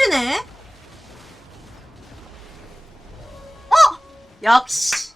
되네? 어! 역시.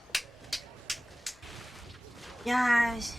야, 씨.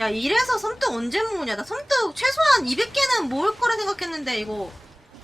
야, 이래서 섬뜩 언제 모으냐? 나 섬뜩 최소한 200개는 모을 거라 생각했는데, 이거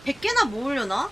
100개나 모으려나?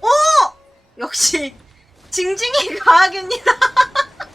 어! 역시, 징징이 과학입니다.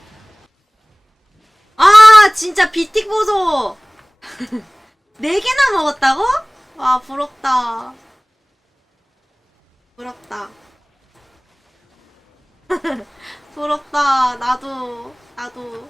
아, 진짜 비틱 보소. 4개나 먹었다고? 와, 부럽다. 부럽다. 부럽다. 나도, 나도.